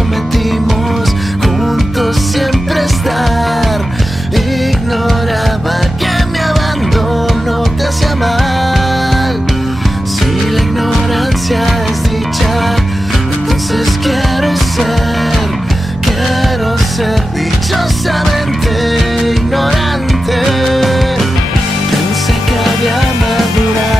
prometido.